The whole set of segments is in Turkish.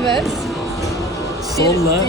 Evet. Solla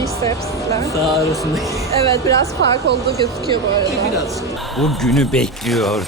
sağ arasındaki Evet biraz fark olduğu gözüküyor bu arada. biraz. Bu günü bekliyordum.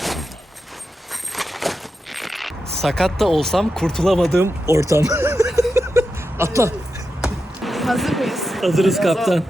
Sakat da olsam kurtulamadığım ortam. Atla. Hazır mıyız? Hazırız kaptan.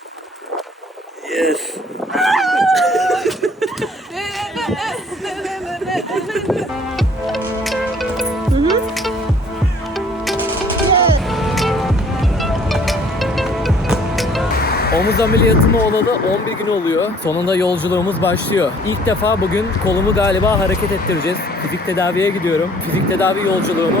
Omuz ameliyatımı olalı 11 gün oluyor. Sonunda yolculuğumuz başlıyor. İlk defa bugün kolumu galiba hareket ettireceğiz. Fizik tedaviye gidiyorum. Fizik tedavi yolculuğunu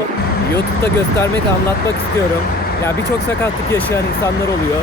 YouTube'da göstermek, anlatmak istiyorum. Ya birçok sakatlık yaşayan insanlar oluyor.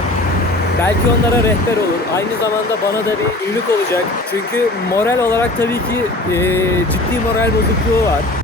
Belki onlara rehber olur. Aynı zamanda bana da bir ünlük olacak. Çünkü moral olarak tabii ki eee, ciddi moral bozukluğu var.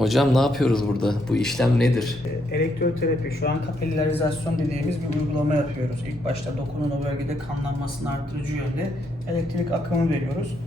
Hocam ne yapıyoruz burada? Bu işlem nedir? Elektroterapi şu an kapillarizasyon dediğimiz bir uygulama yapıyoruz. İlk başta dokunun o bölgede kanlanmasını artırıcı yönde elektrik akımı veriyoruz.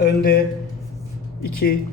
Önde iki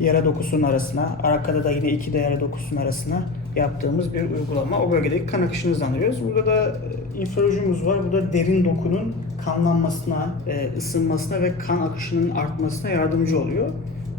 yara dokusunun arasına, arkada da yine iki de yara dokusunun arasına yaptığımız bir uygulama. O bölgedeki kan akışını hızlandırıyoruz. Burada da e, infrarojumuz var. Bu da derin dokunun kanlanmasına, e, ısınmasına ve kan akışının artmasına yardımcı oluyor.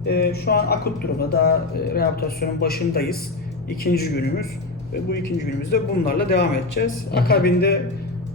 E, Şu an akut durumda, daha e, rehabilitasyonun başındayız. İkinci günümüz. Ve bu ikinci günümüzde bunlarla devam edeceğiz. Akabinde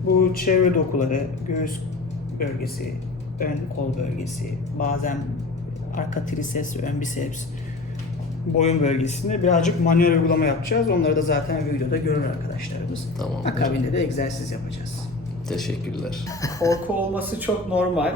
bu çevre dokuları, göğüs bölgesi, ön kol bölgesi, bazen arka triceps, ön biceps, boyun bölgesinde birazcık manuel uygulama yapacağız. Onları da zaten videoda görür arkadaşlarımız. Tamam. Akabinde de egzersiz yapacağız. Teşekkürler. Korku olması çok normal.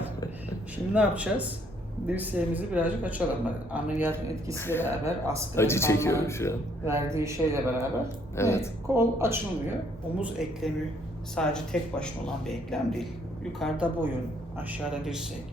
Şimdi ne yapacağız? Dirseğimizi birazcık açalım. Bak, Ameliyatın etkisiyle beraber askı Acı çekiyorum şu an. verdiği şeyle beraber Evet. kol açılmıyor. Omuz eklemi sadece tek başına olan bir eklem değil. Yukarıda boyun, aşağıda dirsek,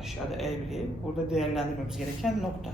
aşağıda el bileği. Burada değerlendirmemiz gereken nokta.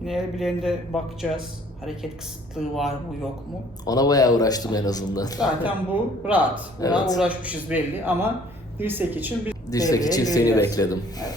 Yine el bileğinde bakacağız. Hareket kısıtlığı var mı yok mu? Ona bayağı uğraştım en azından. Zaten bu rahat. Buna Evet. uğraşmışız belli ama dirsek için bir Dirsek için seni bekledim. Evet.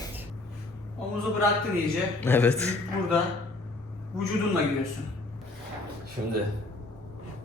Omuzu bıraktın iyice. Evet. Burada vücudunla giriyorsun. Şimdi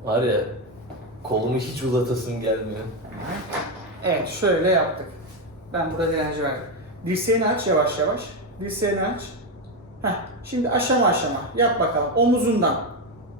var ya kolumu hiç uzatasım gelmiyor. Evet şöyle yaptık. Ben burada direnci verdim. Dirseğini aç yavaş yavaş. Dirseğini aç. Heh. Şimdi aşama aşama. Yap bakalım. Omuzundan.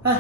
Heh.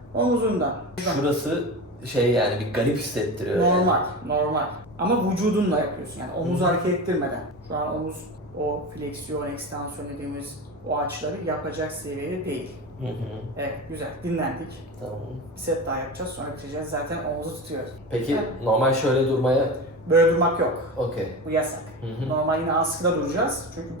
Omuzundan. Şurası şey yani bir garip hissettiriyor. yani. Normal. Normal. Ama vücudunla yapıyorsun. Yani omuzu hareket ettirmeden. Şu an omuz o fleksiyon, ekstansiyon dediğimiz o açıları yapacak seviyede değil. Hı hı. Evet güzel. Dinlendik. Tamam. Bir set daha yapacağız. Sonra bitireceğiz. Zaten omuzu tutuyoruz. Peki normal şöyle durmaya Böyle durmak yok. okey. Bu yasak. Hı hı. Normal yine askıda duracağız. Çünkü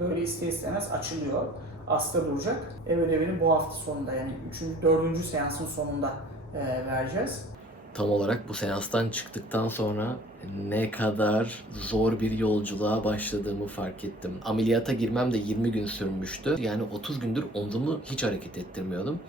böyle ister istemez açılıyor. Askıda duracak. Ev ödevini bu hafta sonunda yani 3. 4. seansın sonunda e, vereceğiz. Tam olarak bu seanstan çıktıktan sonra ne kadar zor bir yolculuğa başladığımı fark ettim. Ameliyata girmem de 20 gün sürmüştü. Yani 30 gündür omzumu hiç hareket ettirmiyordum.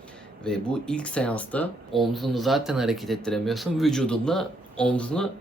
Ve bu ilk seansta omzunu zaten hareket ettiremiyorsun. Vücudunla omzunu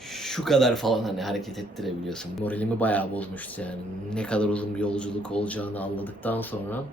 şu kadar falan hani hareket ettirebiliyorsun. Moralimi bayağı bozmuştu yani. Ne kadar uzun bir yolculuk olacağını anladıktan sonra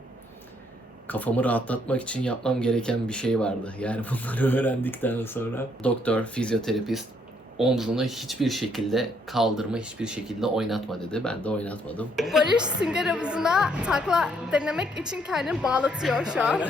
kafamı rahatlatmak için yapmam gereken bir şey vardı. Yani bunları öğrendikten sonra doktor, fizyoterapist omzunu hiçbir şekilde kaldırma, hiçbir şekilde oynatma dedi. Ben de oynatmadım. Barış sünger havuzuna takla denemek için kendini bağlatıyor şu an.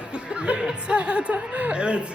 Evet.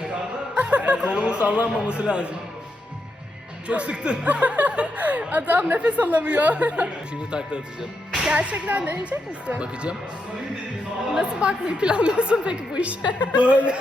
Kolumun sallanmaması lazım. Çok sıktı. Adam nefes alamıyor. Şimdi takla atacağım. Gerçekten deneyecek misin? Bakacağım. Nasıl bakmayı planlıyorsun peki bu işe?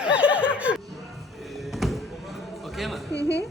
Okey mi?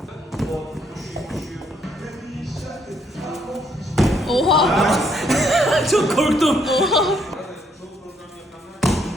Oha! Çok korktum.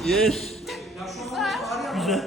Yes. Güzel.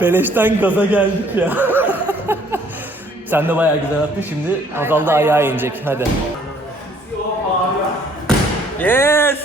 Beleşten gaza geldik ya. Sen de bayağı güzel attın. Şimdi Hazal da ayağa inecek. Hadi. Yes.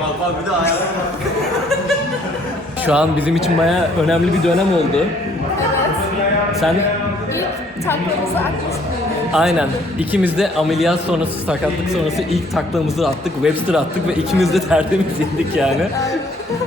bak bak bir de ayağa Şu an bizim için bayağı önemli bir dönem oldu. Evet. Sen İlk taklamızı atmıştık. Aynen. İkimiz de ameliyat sonrası, sakatlık sonrası ilk taklamızı attık. Webster attık ve ikimiz de tertemiz indik yani.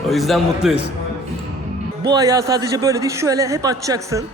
O yüzden mutluyuz. Bu ayağı sadece böyle değil, şöyle hep açacaksın.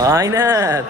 Aynen.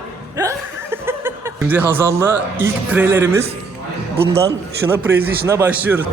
Şimdi Hazal'la ilk prelerimiz. Bundan şuna prezision'a başlıyoruz.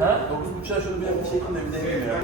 Ha? 9.5'a şöyle bir çekin de bir deneyeyim ya.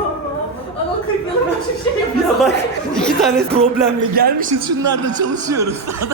Ama 40 yıllık bir şey yapıyor. Ya bak iki tane problemli gelmişiz şunlarda çalışıyoruz. Adam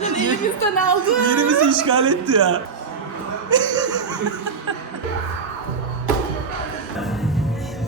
Kadın elimizden aldı. yerimizi işgal etti ya.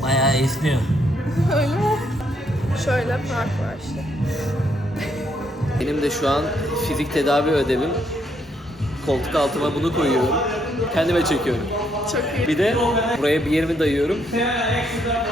Bayağı esniyor. Öyle mi? Şöyle fark var işte. Benim de şu an fizik tedavi ödevim. Koltuk altıma bunu koyuyorum. Kendime çekiyorum. Çok iyi. Bir de buraya bir yerimi dayıyorum.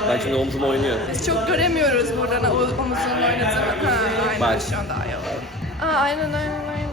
Bak şimdi omzum oynuyor. Biz çok göremiyoruz buradan o- omuzunun oynadığını. Ha, aynen Bak. şu an daha iyi oldu. Aa, aynen aynen aynen.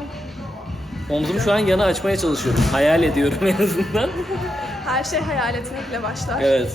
Omzumu şu an yana açmaya çalışıyorum. Hayal ediyorum en azından. Her şey hayal etmekle başlar. Evet.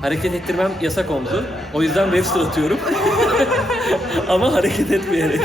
Hareket ettirmem yasak omzu. O yüzden Webster atıyorum. Ama hareket etmeyerek.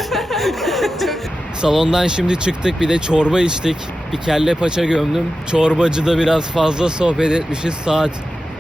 Salondan şimdi çıktık bir de çorba içtik. Bir kelle paça gömdüm. Çorbacıda biraz fazla sohbet etmişiz. Saat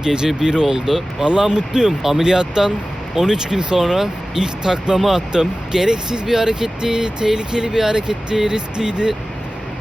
gece 1 oldu. Vallahi mutluyum. Ameliyattan 13 gün sonra ilk taklama attım. Gereksiz bir hareketti, tehlikeli bir hareketti, riskliydi.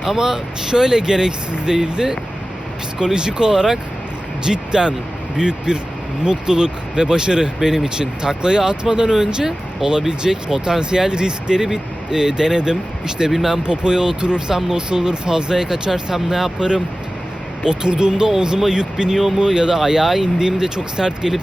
Ama şöyle gereksiz değildi. Psikolojik olarak cidden büyük bir mutluluk ve başarı benim için. Taklayı atmadan önce olabilecek potansiyel riskleri bir e, denedim. İşte bilmem popoya oturursam nasıl olur, fazlaya kaçarsam ne yaparım, oturduğumda omzuma yük biniyor mu ya da ayağa indiğimde çok sert gelip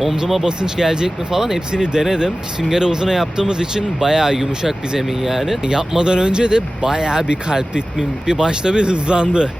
omzuma basınç gelecek mi falan hepsini denedim. Sünger havuzuna yaptığımız için bayağı yumuşak bir zemin yani. Yapmadan önce de bayağı bir kalp ritmim bir başta bir hızlandı.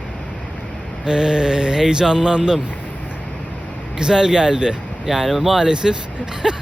Ee, heyecanlandım. Güzel geldi. Yani maalesef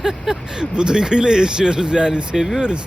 bu duyguyla yaşıyoruz yani seviyoruz.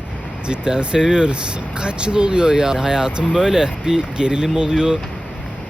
Cidden seviyoruz. Kaç yıl oluyor ya hayatım böyle. Bir gerilim oluyor.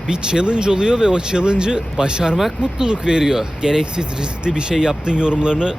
Bir challenge oluyor ve o challenge'ı başarmak mutluluk veriyor. Gereksiz riskli bir şey yaptın yorumlarını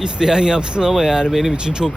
isteyen yapsın ama yani benim için çok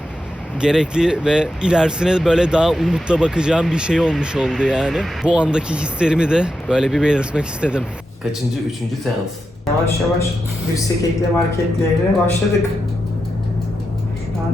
gerekli ve ilerisine böyle daha umutla bakacağım bir şey olmuş oldu yani. Bu andaki hislerimi de böyle bir belirtmek istedim. Kaçıncı? Üçüncü seans. Yavaş yavaş dirsek eklem hareketlerine başladık.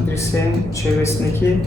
Dirseğin çevresindeki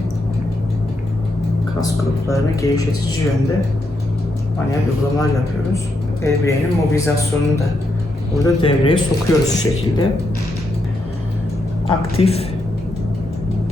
kas gruplarını gevşetici yönde manuel uygulamalar yapıyoruz. El bileğinin mobilizasyonunu da burada devreye sokuyoruz şu şekilde. Aktif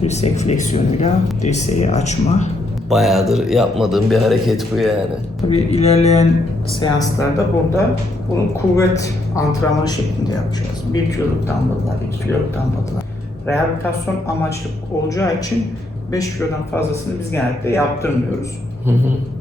dirsek fleksiyonuyla dirseği açma. Bayağıdır yapmadığım bir hareket bu yani. Tabii ilerleyen seanslarda burada bunun kuvvet antrenmanı şeklinde yapacağız. 1 kiloluk dumbbell'lar, 2 kiloluk dumbbell'lar. Rehabilitasyon amaçlı olacağı için 5 kilodan fazlasını biz genellikle yaptırmıyoruz.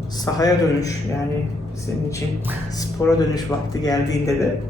Sahaya dönüş yani senin için spora dönüş vakti geldiğinde de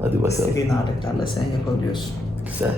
Hadi bakalım. istediğin aletlerle sen yapabiliyorsun. Güzel.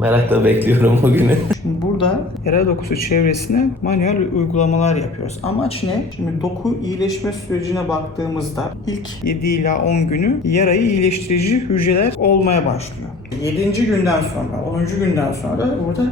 Merakla bekliyorum o günü. Şimdi burada yara dokusu çevresine manuel uygulamalar yapıyoruz. Amaç ne? Şimdi doku iyileşme sürecine baktığımızda ilk 7 ila 10 günü yarayı iyileştirici hücreler olmaya başlıyor. 7. günden sonra, 10. günden sonra burada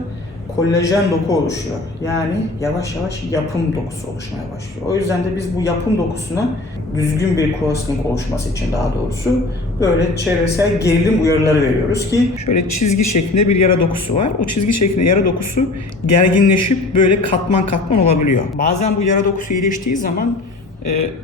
kolajen doku oluşuyor. Yani yavaş yavaş yapım dokusu oluşmaya başlıyor. O yüzden de biz bu yapım dokusuna düzgün bir crossing oluşması için daha doğrusu böyle çevresel gerilim uyarıları veriyoruz ki şöyle çizgi şeklinde bir yara dokusu var. O çizgi şeklinde yara dokusu gerginleşip böyle katman katman olabiliyor. Bazen bu yara dokusu iyileştiği zaman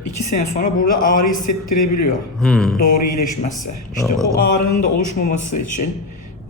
2 sene sonra burada ağrı hissettirebiliyor. Doğru iyileşmezse. İşte o ağrının da oluşmaması için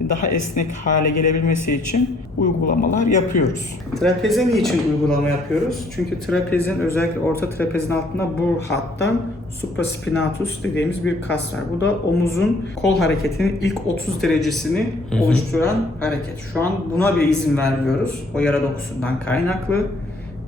daha esnek hale gelebilmesi için uygulamalar yapıyoruz. Trapeze niçin uygulama yapıyoruz? Çünkü trapezin özellikle orta trapezin altında bu hattan supraspinatus dediğimiz bir kas var. Bu da omuzun kol hareketinin ilk 30 derecesini oluşturan hareket. Şu an buna bir izin vermiyoruz. O yara dokusundan kaynaklı.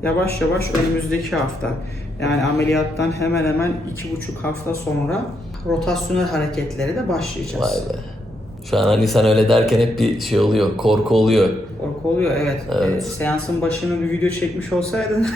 Yavaş yavaş önümüzdeki hafta yani ameliyattan hemen hemen iki buçuk hafta sonra rotasyonel hareketlere de başlayacağız. Vay be. Şu an hani sen öyle derken hep bir şey oluyor, korku oluyor. Korku oluyor evet. Evet. E, seansın başını bir video çekmiş olsaydın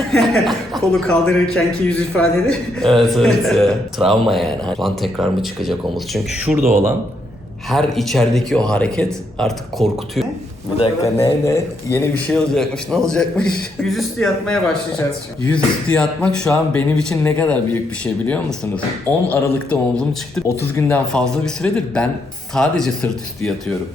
kolu kaldırırken ki yüz ifadeli. Evet evet ya. Travma yani. Lan tekrar mı çıkacak omuz? Çünkü şurada olan her içerideki o hareket artık korkutuyor. Bir dakika ne ne? Yeni bir şey olacakmış. Ne olacakmış? Yüzüstü yatmaya başlayacağız şimdi. Yüzüstü yatmak şu an benim için ne kadar büyük bir şey biliyor musunuz? 10 Aralık'ta omzum çıktı. 30 günden fazla bir süredir ben sadece sırt üstü yatıyorum.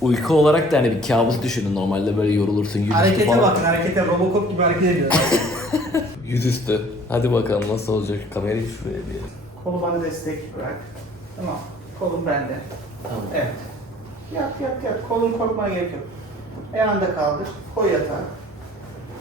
Uyku olarak da hani bir kabus düşünün. Normalde böyle yorulursun yüzüstü Harekete falan. bakın harekete Robocop gibi hareket ediyor. Yüzüstü. Hadi bakalım nasıl olacak. Kamerayı şuraya bir. Kolu bana destek bırak. Tamam. Kolum bende. Tamam. Evet. Yat yat yat. Kolun korkmaya gerek yok. Ayağını kaldır. Koy yatağa.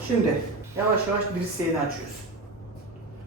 Şimdi yavaş yavaş dirseğini açıyorsun.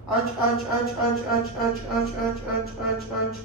Aç aç aç aç aç aç aç aç aç aç aç.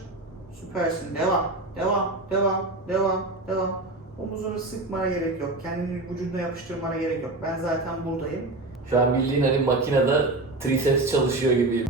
Süpersin. Devam. Devam. Devam. Devam. Devam. Omuzunu sıkmana gerek yok. Kendini vücuduna yapıştırmana gerek yok. Ben zaten buradayım. Şu an bildiğin hani makinede triceps çalışıyor gibiyim.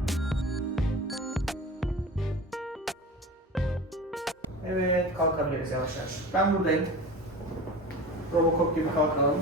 Evet kalkabiliriz yavaş yavaş. Ben buradayım. Robocop gibi kalkalım.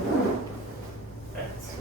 Evet.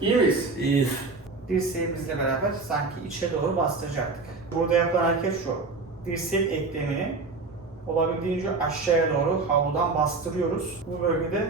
İyi miyiz? İyiyiz. Dirseğimizle beraber sanki içe doğru bastıracaktık. Burada yapılan hareket şu. Dirsek eklemini olabildiğince aşağıya doğru havludan bastırıyoruz. Bu bölgede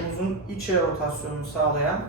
omuzun içe rotasyonunu sağlayan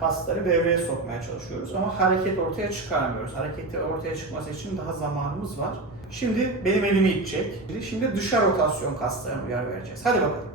kasları devreye sokmaya çalışıyoruz. Ama hareket ortaya çıkarmıyoruz. Hareketi ortaya çıkması için daha zamanımız var. Şimdi benim elimi itecek. Şimdi dışa rotasyon kaslarına uyar vereceğiz. Hadi bakalım.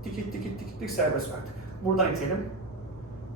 İttik, ittik, ittik, ittik, serbest bıraktık. Buradan itelim.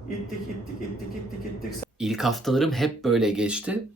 İttik, ittik, ittik, ittik, ittik, İlk haftalarım hep böyle geçti.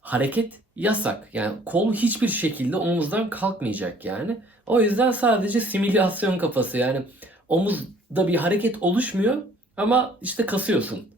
Hareket yasak. Yani kol hiçbir şekilde omuzdan kalkmayacak yani. O yüzden sadece simülasyon kafası yani omuzda bir hareket oluşmuyor ama işte kasıyorsun.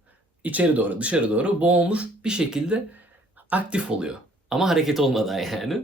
İçeri doğru dışarı doğru bu omuz bir şekilde aktif oluyor. Ama hareket olmadan yani.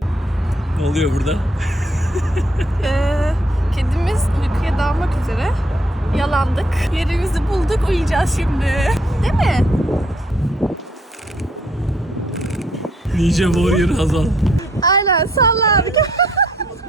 Ne oluyor burada? Ee, kedimiz uykuya dalmak üzere. Yalandık. Yerimizi bulduk. Uyuyacağız şimdi. Değil mi? Ninja Warrior Hazal. Aynen salla abi.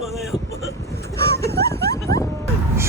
Bana yapma.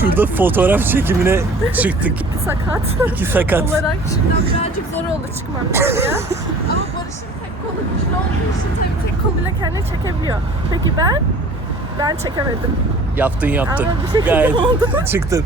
Şurada fotoğraf çekimine çıktık. Sakat. İki sakat. olarak şimdiden birazcık zor oldu çıkmak buraya. Ama Barış'ın tek kolu güçlü olduğu için tabii tek koluyla kendini çekebiliyor. Peki ben? Ben çekemedim. Yaptın yaptın. Ama bir şekilde Gayet oldu. çıktın.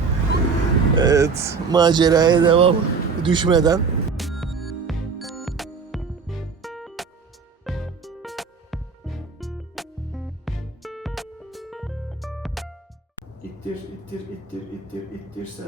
Evet, maceraya devam. Düşmeden.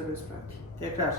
Serbest bırak. Tekrar.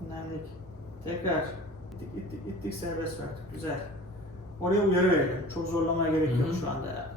Dinlendik. Tekrar. İttik, ittik, ittik, serbest bıraktık. Güzel. Oraya uyarı verelim. Çok zorlamaya gerek yok şu anda ya.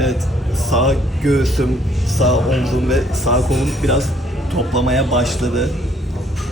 Evet, sağ göğsüm, sağ omzum ve sağ kolum biraz toplamaya başladı.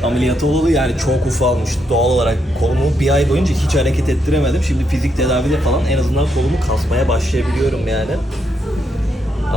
Ameliyatı oldu yani çok ufalmış. Doğal olarak kolumu bir ay boyunca hiç hareket ettiremedim. Şimdi fizik tedavide falan en azından kolumu kasmaya başlayabiliyorum yani.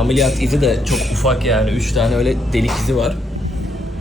Ameliyat izi de çok ufak yani. Üç tane öyle delik izi var.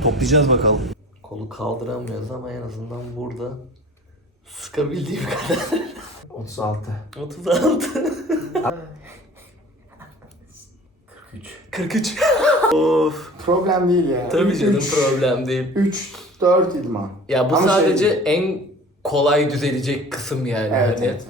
Toplayacağız bakalım. Kolu kaldıramıyoruz ama en azından burada sıkabildiğim kadar. 36. 36. 43. 43. of. Problem değil yani. Tabii canım Üç- problem değil. 3 4 idman. Ya bu Ama sadece şey- en kolay düzelecek kısım yani. Evet, hani. evet.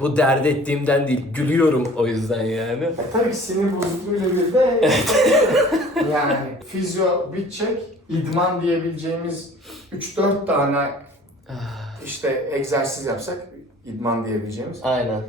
Bu dert ettiğimden değil. Gülüyorum o yüzden yani. E, tabii ki sinir bozukluğuyla bir de yani fizyo bitecek, idman diyebileceğimiz 3-4 tane işte egzersiz yapsak idman diyebileceğimiz. Aynen.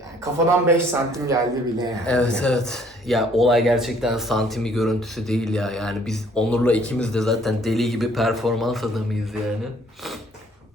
Yani kafadan 5 santim geldi bile yani. Evet evet. Ya olay gerçekten santimi görüntüsü değil ya. Yani biz Onur'la ikimiz de zaten deli gibi performans adamıyız yani.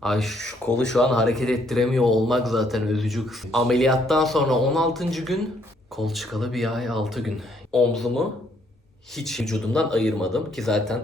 Ay şu kolu şu an hareket ettiremiyor olmak zaten üzücü kısım. Ameliyattan sonra 16. gün kol çıkalı bir ay 6 gün. Omzumu hiç vücudumdan ayırmadım ki zaten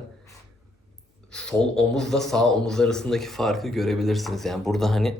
sol omuzla sağ omuz arasındaki farkı görebilirsiniz. Yani burada hani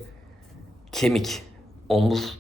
kemik, omuz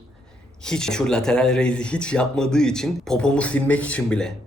hiç şu lateral raise'i hiç yapmadığı için popomu silmek için bile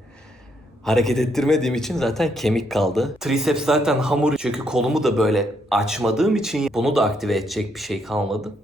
hareket ettirmediğim için zaten kemik kaldı. Triceps zaten hamur çünkü kolumu da böyle açmadığım için bunu da aktive edecek bir şey kalmadı.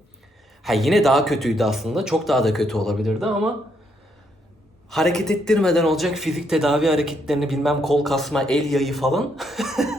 Ha yine daha kötüydü aslında. Çok daha da kötü olabilirdi ama hareket ettirmeden olacak fizik tedavi hareketlerini bilmem kol kasma, el yayı falan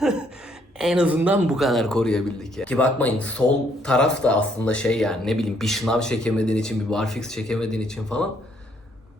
en azından bu kadar koruyabildik ya. Ki bakmayın sol taraf da aslında şey yani ne bileyim bir şınav çekemediğin için bir barfix çekemediğin için falan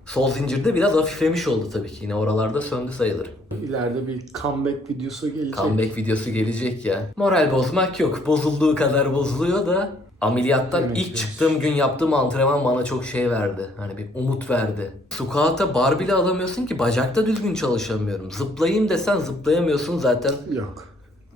sol zincirde biraz hafiflemiş oldu tabii ki. Yine oralarda söndü sayılır. İleride bir comeback videosu gelecek. Comeback videosu gelecek ya. Moral bozmak yok. Bozulduğu kadar bozuluyor da ameliyattan Evet, ilk evet. çıktığım gün yaptığım antrenman bana çok şey verdi. Hani bir umut verdi. Squat'a bar bile alamıyorsun ki bacakta düzgün çalışamıyorum. Zıplayayım desen zıplayamıyorsun zaten. Yok.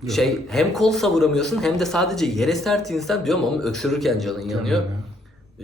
Yok. Şey hem kol savuramıyorsun hem de sadece yere sert insan diyorum ama öksürürken canın yanıyor.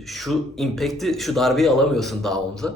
Şu impact'i, şu darbeyi alamıyorsun daha omza.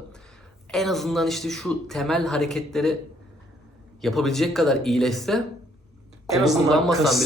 En azından işte şu temel hareketleri yapabilecek kadar iyileşse En kolu azından kullanmasan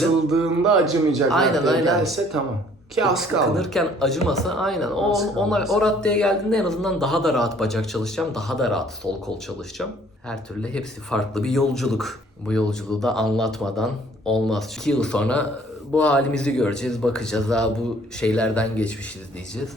bile acımayacak Aynen, raddeye aynen. gelse tamam. Ki az kaldı. Kınırken acımasa aynen. O, Az ona, kalmaz. o raddeye geldiğinde en azından daha da rahat bacak çalışacağım. Daha da rahat sol kol çalışacağım. Her türlü hepsi farklı bir yolculuk. Bu yolculuğu da anlatmadan olmaz. 2 yıl sonra bu halimizi göreceğiz, bakacağız. Daha bu şeylerden geçmişiz diyeceğiz.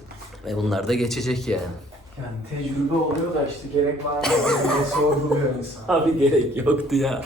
Ve bunlar da geçecek yani. Yani tecrübe oluyor da işte gerek var mı diye sorguluyor insan. Abi gerek yoktu ya.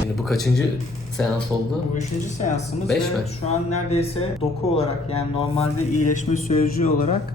Şimdi bu kaçıncı seans oldu? Bu üçüncü seansımız Beş ve mi? şu an neredeyse doku olarak yani normalde iyileşme süreci olarak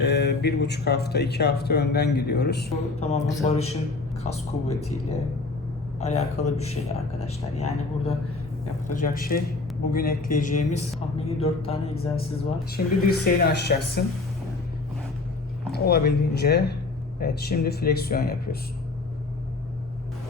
e, bir buçuk hafta, iki hafta önden gidiyoruz. Bu tamamen Güzel. Barış'ın kas kuvvetiyle alakalı bir şey arkadaşlar. Yani burada yapılacak şey bugün ekleyeceğimiz tahmini dört tane egzersiz var. Şimdi dirseğini açacaksın. Olabildiğince evet şimdi fleksiyon yapıyorsun.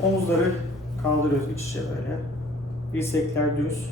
Omuzları kaldırıyoruz iç içe böyle. Dirsekler düz.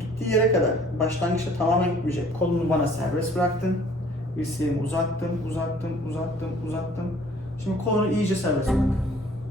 Gittiği yere kadar. Başlangıçta tamamen gitmeyecek. Kolunu bana serbest bıraktın. Dirseğimi uzattım, uzattım, uzattım, uzattım. Şimdi kolunu iyice serbest bırak.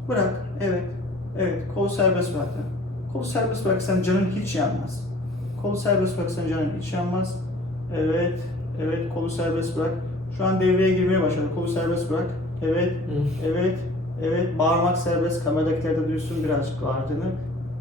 Bırak. Evet. Evet. Kolu serbest bıraktın. Kolu serbest bıraksan canın hiç yanmaz. Kolu serbest bıraksan canın hiç yanmaz. Evet. Evet. Kolu serbest bırak. Şu an devreye girmeye başladı. Kolu serbest bırak. Evet. Evet. Evet. Bağırmak serbest. Kameradakiler de duysun birazcık bağırdığını.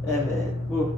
Evet. Bu.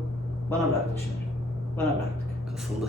Bana bıraktık şimdi. Bana bıraktık. Kasıldı.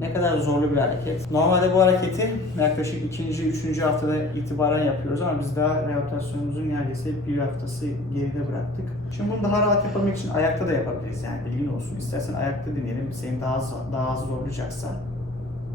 Ne kadar zorlu bir hareket. Normalde bu hareketi yaklaşık ikinci, üçüncü haftada itibaren yapıyoruz ama biz daha rehabilitasyonumuzun neredeyse bir haftası geride bıraktık. Şimdi bunu daha rahat yapabilmek için ayakta da yapabiliriz yani bilgin olsun. İstersen ayakta deneyelim seni daha az, daha az zorlayacaksa.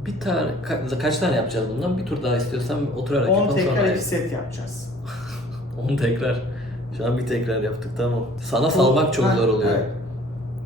Bir tane, ka- kaç tane yapacağız bundan? Bir tur daha istiyorsan oturarak 10 yapalım sonra. tekrar 2 set yapacağız. 10 tekrar. Şu an bir tekrar yaptık tamam. Sana salmak çok zor oluyor. Evet.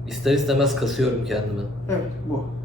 İster istemez kasıyorum kendimi. evet bu.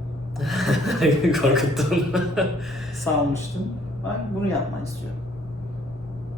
Korkuttun. Salmıştım. Ben bunu yapmanı istiyorum.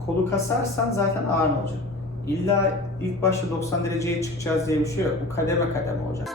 Kolu kasarsan zaten ağır olacak. İlla ilk başta 90 dereceye çıkacağız diye bir şey yok. Bu kademe kademe olacak.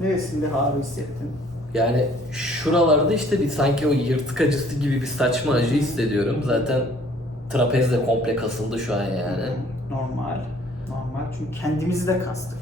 Neresinde ağrı hissettin? yani şuralarda işte bir sanki o yırtık acısı gibi bir saçma acı hissediyorum. Zaten trapez de komple kasıldı şu an yani. Normal. Normal. Çünkü kendimizi de kastık.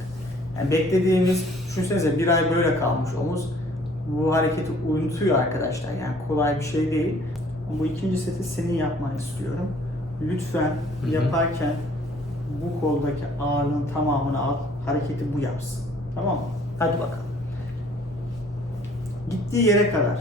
Yani beklediğimiz, düşünsenize bir ay böyle kalmış omuz. Bu hareketi unutuyor arkadaşlar. Yani kolay bir şey değil. Bu ikinci seti senin yapmanı istiyorum. Lütfen yaparken bu koldaki ağırlığın tamamını al. Hareketi bu yapsın. Tamam mı? Hadi bakalım. Gittiği yere kadar.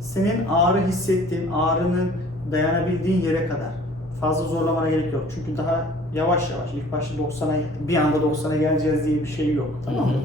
Senin ağrı hissettiğin, ağrının dayanabildiğin yere kadar. Fazla zorlamana gerek yok. Çünkü daha yavaş yavaş. ilk başta 90'a, bir anda 90'a geleceğiz diye bir şey yok. Tamam mı?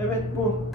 Evet bu.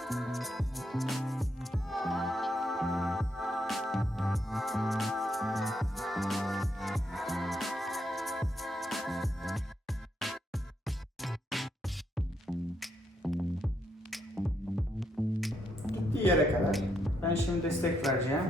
Gittiği yere kadar. Ben şimdi destek vereceğim.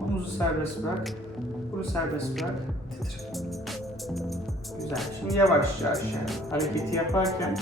Omuzu serbest bırak. Bunu serbest bırak. Titre. Güzel. Şimdi yavaşça aşağı. Hareketi yaparken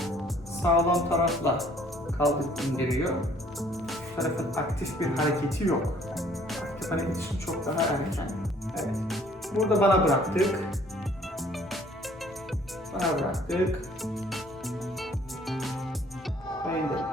sağlam tarafla kaldırıp indiriyor. Şu tarafın aktif bir hareketi yok. Aktif hareket için çok daha erken. Evet. Burada bana bıraktık. Bana bıraktık. Ve indirdik.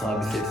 Sağ gibi.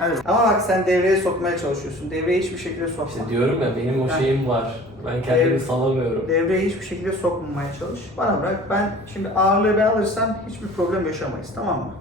Hadi. Ama bak sen devreye sokmaya çalışıyorsun. Devreye hiçbir şekilde sokma. İşte diyorum ya benim o şeyim var. Ben kendimi Evet. salamıyorum. Devreye hiçbir şekilde sokmamaya çalış. Bana bırak. Ben şimdi ağırlığı ben alırsam hiçbir problem yaşamayız. Tamam mı?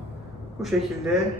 Bu şekilde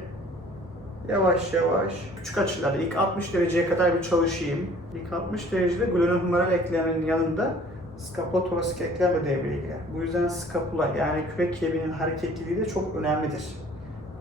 yavaş yavaş küçük açılarda ilk 60 dereceye kadar bir çalışayım. İlk 60 derecede glenohumeral eklemenin yanında skapulothorasikal eklem de devreye girer. Bu yüzden skapula yani kürek kemiğinin hareketliliği de çok önemlidir.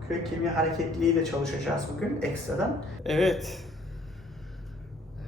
Kemiği hareketliliği de çalışacağız bugün ekstradan. Evet.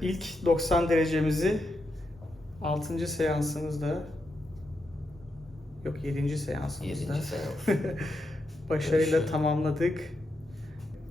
İlk 90 derecemizi 6. seansımızda yok 7. seansımızda Yedinci seans. başarıyla Yaşa. tamamladık.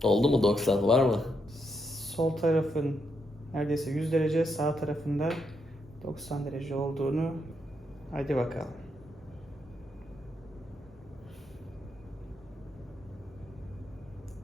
Oldu mu 90 var mı? Sol tarafın neredeyse 100 derece, sağ tarafında 90 derece olduğunu hadi bakalım.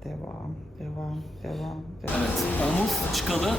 Devam, devam, devam, devam. Evet, omuz çıkalı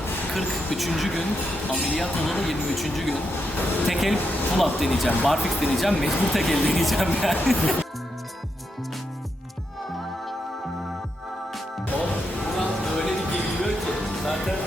43. gün, ameliyat olalı 23. gün. Tek el pull up deneyeceğim, barfix deneyeceğim, mecbur tek el deneyeceğim yani. Ulan öyle bir geliyor ki zaten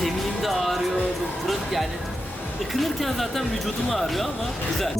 kemiğim de ağrıyor, bu yani ıkınırken zaten vücudum ağrıyor ama güzel.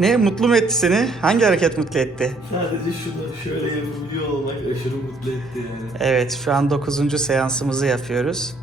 Ne mutlu mu etti seni? Hangi hareket mutlu etti? Sadece şunu şöyle yapabiliyor olmak aşırı mutlu etti yani. Evet, şu an 9. seansımızı yapıyoruz.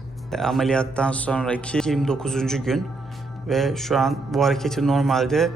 Ameliyattan sonraki 29. gün ve şu an bu hareketi normalde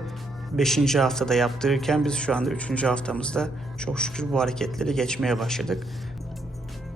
5. haftada yaptırırken biz şu anda 3. haftamızda çok şükür bu hareketleri geçmeye başladık.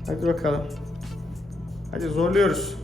Hadi bakalım. Hadi zorluyoruz.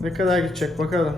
Ne kadar gidecek bakalım.